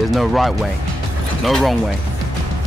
There's no right way, no wrong way,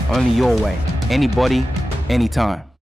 only your way. Anybody, anytime.